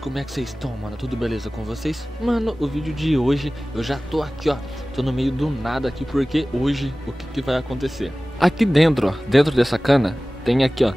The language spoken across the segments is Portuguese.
como é que vocês estão, mano? Tudo beleza com vocês? Mano, o vídeo de hoje eu já tô aqui, ó. Tô no meio do nada aqui porque hoje o que, que vai acontecer? Aqui dentro, ó, dentro dessa cana, tem aqui, ó.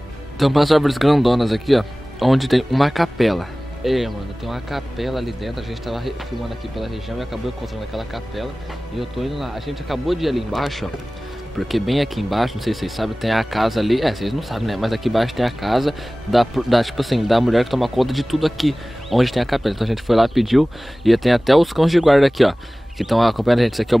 Tem umas árvores grandonas aqui, ó, onde tem uma capela. É, mano, tem uma capela ali dentro. A gente tava filmando aqui pela região e acabou encontrando aquela capela. E eu tô indo lá. A gente acabou de ir ali embaixo, ó. Porque bem aqui embaixo, não sei se vocês sabem, tem a casa ali. É, vocês não sabem, né? Mas aqui embaixo tem a casa da, da, tipo assim, da mulher que toma conta de tudo aqui, onde tem a capela. Então a gente foi lá, pediu. E tem até os cães de guarda aqui, ó. Que estão acompanhando a gente. Esse aqui é o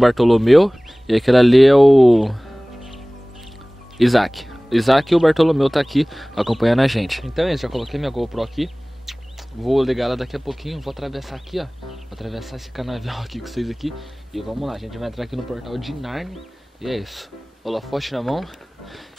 Bartolomeu. E aquele ali é o. Isaac. Isaac e o Bartolomeu tá aqui acompanhando a gente. Então é isso, já coloquei minha GoPro aqui. Vou ligar ela daqui a pouquinho, vou atravessar aqui, ó. Vou atravessar esse canavial aqui com vocês aqui. E vamos lá, a gente vai entrar aqui no portal de Narnia. E é isso holofote na mão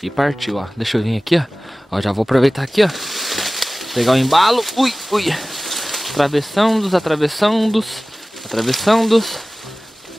e partiu, ó. Deixa eu vir aqui, ó. ó. Já vou aproveitar aqui, ó. Pegar o embalo. Ui, ui. Atravessando, atravessando, atravessando.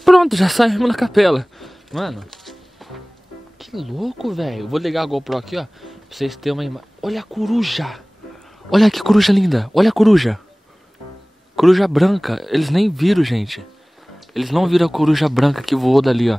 Pronto, já saímos na capela. Mano, que louco, velho. Vou ligar a GoPro aqui, ó. Pra vocês terem uma imagem. Olha a coruja. Olha que coruja linda. Olha a coruja. Coruja branca. Eles nem viram, gente. Eles não viram a coruja branca que voou dali, ó.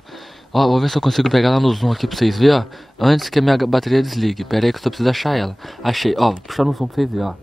Ó, vou ver se eu consigo pegar lá no zoom aqui pra vocês verem, ó. Antes que a minha bateria desligue. Pera aí que eu só preciso achar ela. Achei. Ó, vou puxar no zoom pra vocês verem, ó.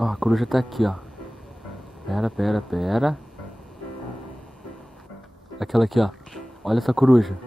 Ó, a coruja tá aqui, ó. Pera, pera, pera. Aquela aqui, ó. Olha essa coruja.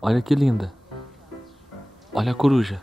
Olha que linda. Olha a coruja.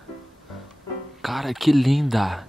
Cara, que linda.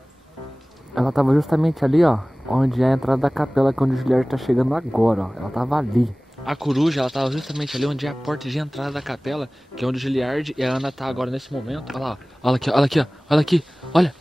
Ela tava justamente ali, ó. Onde é a entrada da capela, que é onde o Juliette tá chegando agora, ó. Ela tava ali. A coruja, ela tava justamente ali onde é a porta de entrada da capela, que é onde o Giliard e a Ana tá agora nesse momento. Olha lá, olha aqui, olha aqui, olha aqui, olha.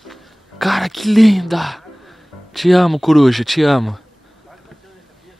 Cara, que linda! Te amo, coruja, te amo.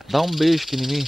Dá um beijo aqui em mim.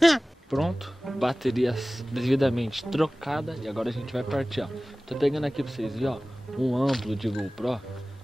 Pronto, bateria devidamente trocada e agora a gente vai partir, ó. Tô pegando aqui pra vocês verem, ó, um amplo de GoPro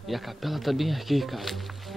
e a capela tá bem aqui, cara.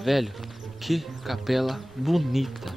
Velho, que capela bonita.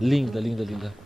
Linda, linda, linda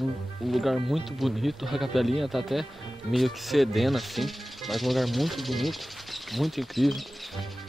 um, um, lugar muito bonito. A capelinha tá até meio que cedendo assim, mas um lugar muito bonito, muito incrível.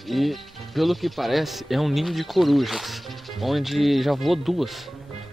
E pelo que parece é um ninho de corujas, onde já voou duas.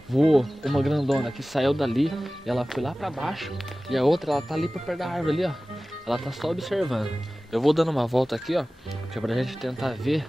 Voou uma grandona que saiu dali, ela foi lá para baixo e a outra ela tá ali para perto da árvore ali, ó. Ela tá só observando. Eu vou dando uma volta aqui, ó, que é pra gente tentar ver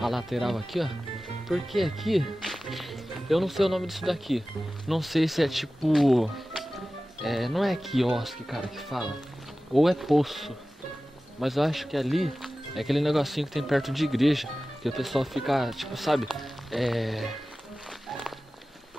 a lateral aqui, ó. Porque aqui eu não sei o nome disso daqui. Não sei se é tipo. É, não é quiosque, cara, que fala. Ou é poço. Mas eu acho que ali é aquele negocinho que tem perto de igreja. Que o pessoal fica, tipo, sabe? É.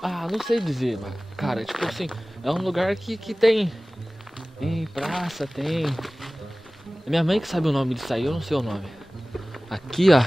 Ah, não sei dizer, mano. Cara, tipo assim, é um lugar que, que tem. Tem praça, tem. Minha mãe que sabe o nome disso aí, eu não sei o nome. Aqui, ó.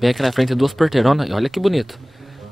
Bem aqui na frente duas porteironas. E olha que bonito.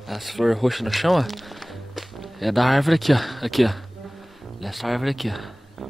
As flores roxas no chão, ó. É da árvore aqui, ó. Aqui, ó. Dessa árvore aqui, ó.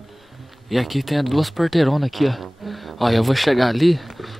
E aqui tem duas porteironas aqui, ó. Ó, eu vou chegar ali.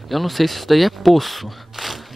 Eu não sei se isso daí é poço.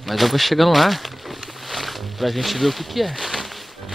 Mas eu vou chegando lá. Pra gente ver o que que é.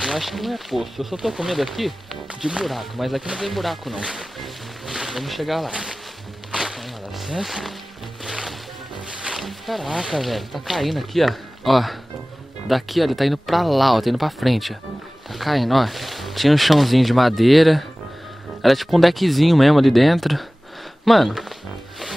Eu acho que não é poço. Eu só tô com medo aqui de buraco. Mas aqui não tem buraco, não. Vamos chegar lá. Vamos lá, licença. Caraca, velho. Tá caindo aqui, ó. Ó. Daqui, ó, ele tá indo pra lá, ó, tá indo pra frente, ó. Tá caindo, ó. Tinha um chãozinho de madeira. Era tipo um deckzinho mesmo ali dentro. Mano,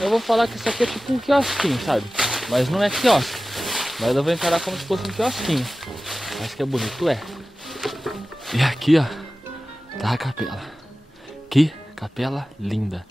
eu vou falar que isso aqui é tipo um quiosquinho, sabe? Mas não é quiosque. Mas eu vou encarar como se fosse um quiosquinho. Mas que é bonito, é. E aqui, ó, tá a capela. Que capela linda.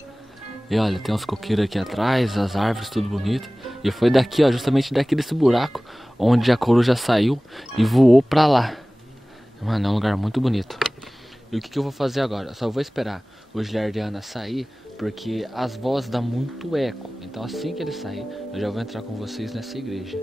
E olha, tem uns coqueiros aqui atrás, as árvores, tudo bonito. E foi daqui, ó, justamente daqui desse buraco, onde a coruja saiu e voou pra lá. Mano, é um lugar muito bonito. E o que, que eu vou fazer agora? Eu só vou esperar o Gilardiana sair, porque as vozes dão muito eco. Então assim que ele sair, eu já vou entrar com vocês nessa igreja.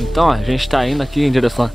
Então, ó, a gente tá indo aqui em direção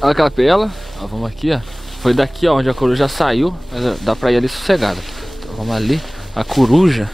à capela. Ó, vamos aqui, ó. Foi daqui ó, onde a coruja saiu, mas dá pra ir ali sossegada. Então vamos ali. A coruja.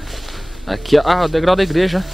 Aqui, ó. Ah, o degrau da igreja.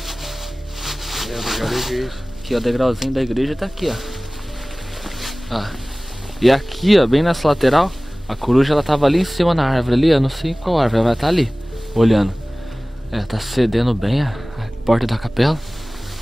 O degrau da igreja. Aqui, ó, o degrauzinho da igreja tá aqui, ó. ó. E aqui, ó, bem nessa lateral, a coruja ela tava ali em cima na árvore ali, eu não sei qual árvore, ela vai estar tá ali, olhando. É, tá cedendo bem a, a porta da capela.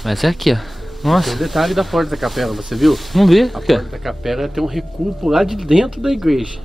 Mas é aqui, ó. Tem Nossa, um detalhe da porta da capela, você viu? vamos ver. A porta da capela tem um recuo lado de dentro da igreja.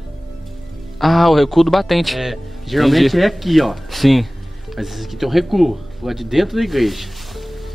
Ah, o recuo do batente. É, geralmente Entendi. é aqui, ó. Sim. Mas esse aqui tem um recuo lado de dentro da igreja.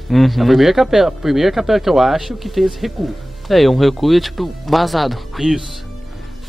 A Uhum. primeira capela, a primeira capela que eu acho que tem esse recuo. É, um recuo é tipo vazado. Isso.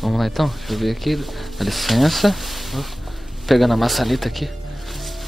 Vamos lá então, deixa eu ver aqui. Dá licença. Pegando a maçaneta aqui.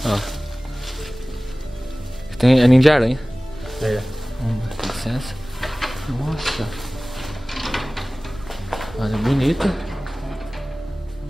Ó. Tem a ninja de aranha. É. Hum, dá licença. Nossa. Olha, bonita.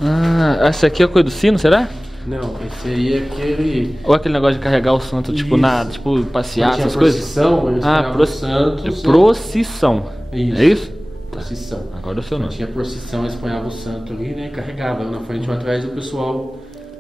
Ah, essa aqui é a coisa do sino, será? Não, esse aí é aquele. Ou aquele negócio de carregar o santo, tipo, na, Isso. tipo, passear, essas coisas? procissão, eles Ah, pro- santo. É santo- procissão. Isso. É isso? Procissão. Agora é o seu Quando nome. tinha procissão, eles ponhavam o santo ali, né? Carregava na frente ou atrás o pessoal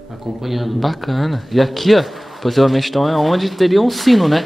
acompanhando. Bacana. E aqui, ó, possivelmente então é onde teria um sino, né?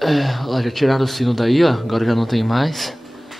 É, ó, já tiraram o sino daí, ó. Agora já não tem mais.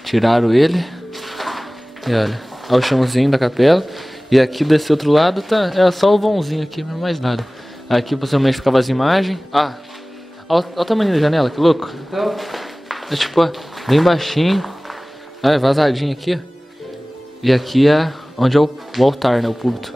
Tiraram ele. E olha, ó o chãozinho da capela. E aqui desse outro lado tá. É só o vãozinho aqui, mas mais nada. Aqui possivelmente ficava as imagens. Ah! Olha o tamanho da janela, que louco. Então, É tipo, ó, bem baixinho. É vazadinho aqui. E aqui é onde é o, o altar, né? O púlpito.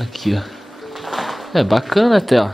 Aqui, ó. É bacana até, ó.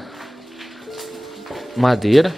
Madeira.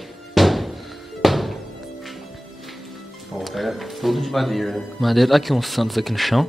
é todo de madeira. né? Madeira. Aqui uns santos aqui no chão.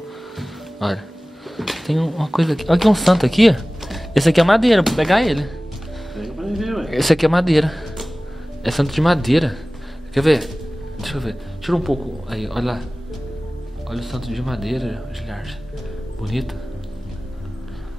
Olha. Tem um- uma coisa aqui. Aqui um santo aqui, ó. Esse aqui é madeira, vou pegar ele. Pega pra ver, ué. Esse aqui é madeira. É santo de madeira. Quer ver? Deixa eu ver. Tira um pouco. Aí, olha lá. Olha o santo de madeira, Giliard. Bonito.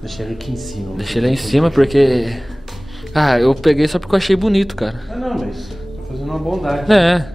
Deixa ele aqui em cima. Deixei ele aí em cima porque. Ah, eu peguei só porque eu achei bonito, cara. Ah, não, mas tô fazendo uma bondade. É.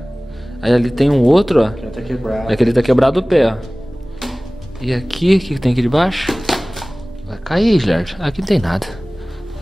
Aí ali tem um outro, ó. Já tá quebrado. Aquele tá quebrado o pé, ó. E aqui, o que, que tem aqui de baixo? Vai cair, Giliard. Aqui não tem nada.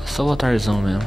Só o altarzão mesmo.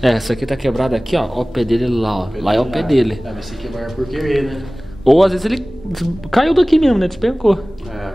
É, essa aqui tá quebrada aqui, ó. O pé dele lá, ó. Lá é o pé dele. Ah, mas se quebrar por querer, né? Ou às vezes ele caiu daqui mesmo, né? Despencou. É.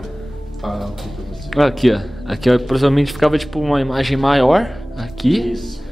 Pra você. Aqui, ó. Aqui, ó, provavelmente ficava tipo uma imagem maior. Aqui. Isso.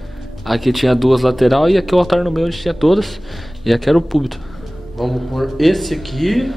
Aqui tinha duas lateral e aqui o altar no meio onde tinha todas. E aqui era o púlpito. Vamos pôr esse aqui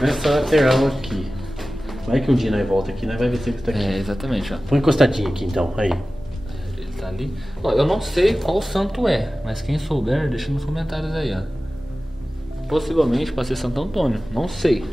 nessa lateral aqui. Vai que um dia nós volta aqui, nós vai ver se ele tá aqui. É, exatamente, ó. Põe encostadinho aqui então, aí. Ele tá ali. Ó, eu não sei qual santo é, mas quem souber, deixa nos comentários aí, ó. Possivelmente pode ser Santo Antônio, não sei.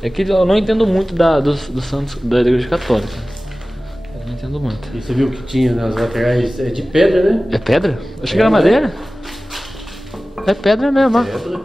É que eu não entendo muito da, dos, dos santos da igreja católica. Eu não entendo muito. E você viu que tinha nas laterais é de pedra, né? É pedra? Eu achei que era madeira. É pedra mesmo, ó. Pedra.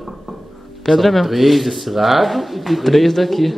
Pedra São mesmo. Três desse lado e Três do daqui.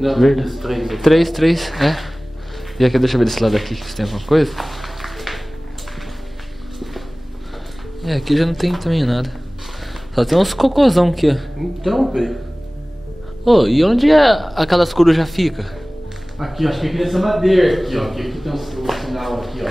Não, esses três. Três, três, é. E aqui, deixa eu ver desse lado aqui, se tem alguma coisa. É, aqui já não tem também nada. Só tem uns cocôzão aqui, ó. Então, velho. Ô, e onde é aquelas corujas fica? Aqui, ó, acho que aqui nessa madeira aqui, ó. Aqui, aqui tem um, um sinal aqui, ó.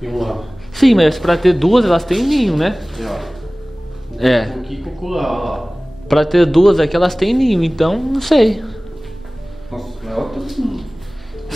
Tem um lá. Sim, mas pra ter duas elas têm ninho, né? Aqui, ó. É. Aqui com o lá, ó. Pra ter duas aqui elas têm ninho, então não sei.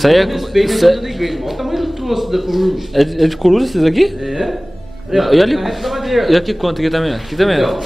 É. Isso aí é. Isso a é, da igreja. Olha o tamanho do troço da coruja. é de, é de coruja esses aqui? É. E ali- da madeira. E aqui quanto aqui também? Aqui também. Então,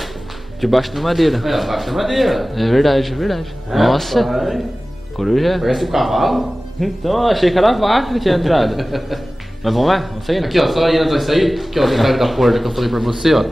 Debaixo da madeira. é, abaixo da madeira. É verdade, é verdade. Nossa, Vai. coruja. Parece um cavalo. Então, eu achei que era a vaca que tinha entrado. Mas vamos lá? Vamos sair? né? Aqui, ó, só aí antes de sair. Aqui, ó, o detalhe da porta que eu falei pra você, ó.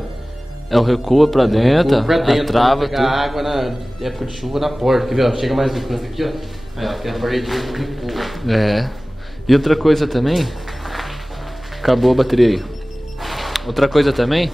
É o recua pra dentro, Pra dentro, a trava, pra tudo. pegar água na época de chuva na porta. Quer ver, ó? Chega mais no canto aqui, ó. É a parede do recua. É. E outra coisa também. Acabou a bateria aí. Outra coisa também.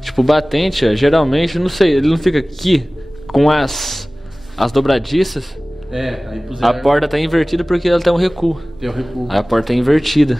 Tipo, batente, ó, geralmente, não sei, ele não fica aqui com as as dobradiças. É, aí puseram. A porta tá invertida porque ela tem um recuo. Tem o recuo Aí a porta é invertida.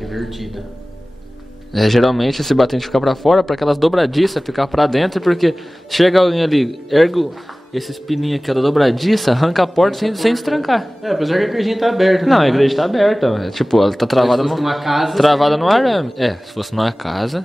invertida. É, geralmente esse batente fica pra fora para aquelas dobradiças ficar pra dentro, porque chega alguém ali, ergo esses pininhos aqui ó, da dobradiça, arranca a porta sem, sem destrancar. É, apesar que a igrejinha tá aberta. Não, né? a igreja tá aberta, tipo, ela tá travada Se fosse numa casa. travada no arame. É, se fosse numa casa.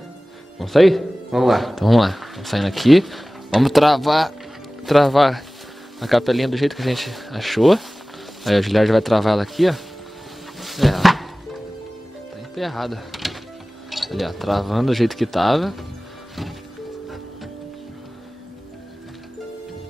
Vamos sair? Vamos lá. Então vamos lá. Vamos saindo aqui. Vamos travar. Travar a capelinha do jeito que a gente achou. Aí o Giliard vai travar ela aqui, ó. É, ela tá emperrada. Ali, ó, travando do jeito que tava.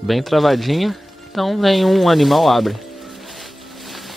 Bem travadinha, então nenhum animal abre.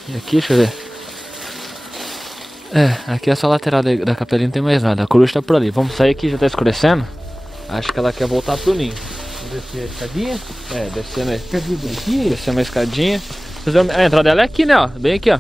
E aqui, deixa eu ver. É, aqui é só a lateral da, da capelinha, não tem mais nada. A coruja tá por ali. Vamos sair aqui, já tá escurecendo. Acho que ela quer voltar pro ninho. Vamos descer a escadinha? É, descendo aí. Escadinha? Descer uma escadinha. A entrada dela é aqui, né? Ó, bem aqui, ó.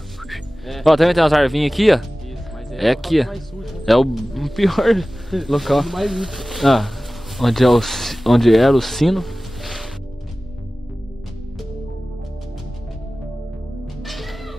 É. Ó, também tem umas arvinhas aqui, ó. Isso, mas É aqui, ó. mais sujo, né? É o o pior local. Tudo mais limpo. Ah, onde, é o, onde era o sino.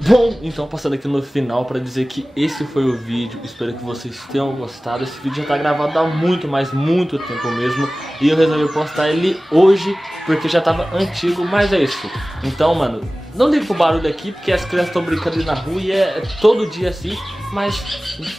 Bom, então passando aqui no final para dizer que esse foi o vídeo. Espero que vocês tenham gostado. Esse vídeo já tá gravado há muito, mas muito tempo mesmo. E eu resolvi postar ele hoje porque já tava antigo, mas é isso. Então, mano, não liga pro barulho aqui porque as crianças estão brincando na rua e é, é todo dia assim. Mas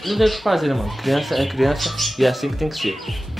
não tem o que fazer, né, mano? Criança é criança e é assim que tem que ser.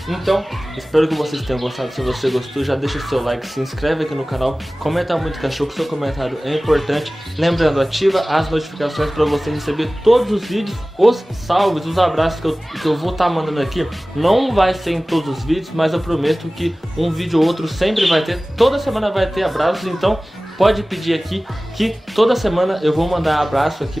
Então, espero que vocês tenham gostado. Se você gostou, já deixa o seu like, se inscreve aqui no canal, comenta muito cachorro, seu comentário é importante. Lembrando, ativa as notificações para você receber todos os vídeos, os salves, os abraços que eu, que eu vou estar mandando aqui. Não vai ser em todos os vídeos, mas eu prometo que um vídeo ou outro sempre vai ter. Toda semana vai ter abraços, então pode pedir aqui que toda semana eu vou mandar abraço aqui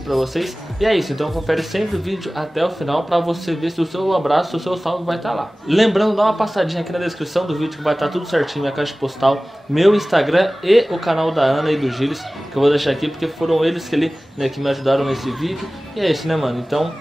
pra vocês. E é isso, então confere sempre o vídeo até o final pra você ver se o seu abraço, se o seu salve vai estar lá. Lembrando, dá uma passadinha aqui na descrição do vídeo que vai estar tudo certinho, minha caixa postal, meu Instagram e o canal da Ana e do Gilles, que eu vou deixar aqui porque foram eles que, ali, né, que me ajudaram nesse vídeo. E é isso, né, mano? Então,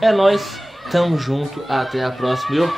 é nóis, tamo junto, até a próxima. Eu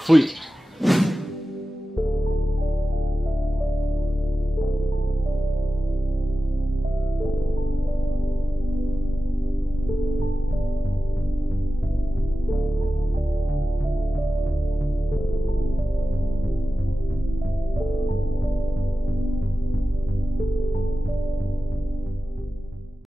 fui!